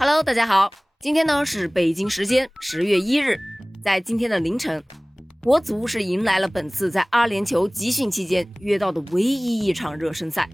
Hello，大家好，今天呢是北京时间十月一日，在今天的凌晨，国足是迎来了本次在阿联酋集训期间约到的唯一一场热身赛，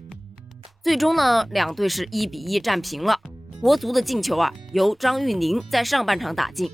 最终呢两队是一比一战平了。国足的进球啊由张玉宁在上半场打进，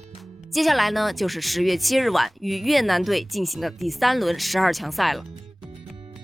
接下来呢就是十月七日晚与越南队进行的第三轮十二强赛了。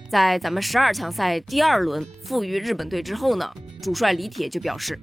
在咱们十二强赛第二轮负于日本队之后呢，主帅李铁就表示。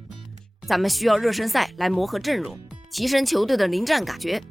咱们需要热身赛来磨合阵容，提升球队的临战感觉。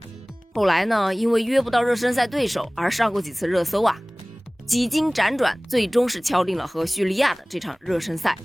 后来呢，因为约不到热身赛对手而上过几次热搜啊。几经辗转，最终是敲定了和叙利亚的这场热身赛。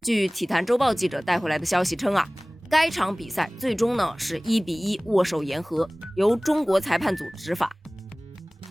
据体坛周报记者带回来的消息称啊，该场比赛最终呢是一比一握手言和，由中国裁判组执法。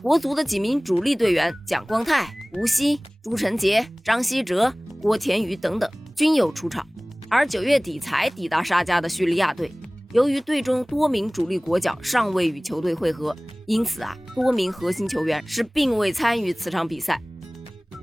国足的几名主力队员蒋光太、吴曦、朱晨杰、张稀哲、郭田雨等等均有出场。而九月底才抵达沙加的叙利亚队，由于队中多名主力国脚尚未与球队会合，因此啊，多名核心球员是并未参与此场比赛。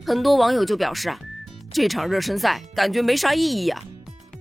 很多网友就表示啊，这场热身赛感觉没啥意义啊，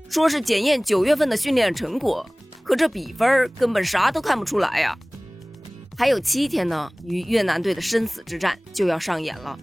说是检验九月份的训练成果，可这比分根本啥都看不出来呀。还有七天呢，与越南队的生死之战就要上演了，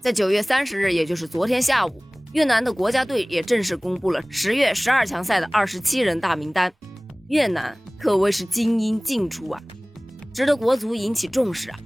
在九月三十日，也就是昨天下午。越南的国家队也正式公布了十月十二强赛的二十七人大名单，越南可谓是精英尽出啊，值得国足引起重视啊！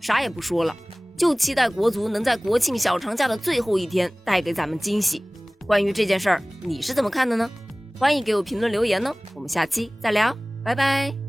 啥也不说了，就期待国足能在国庆小长假的最后一天带给咱们惊喜。关于这件事儿，你是怎么看的呢？欢迎给我评论留言呢，我们下期再聊，拜拜。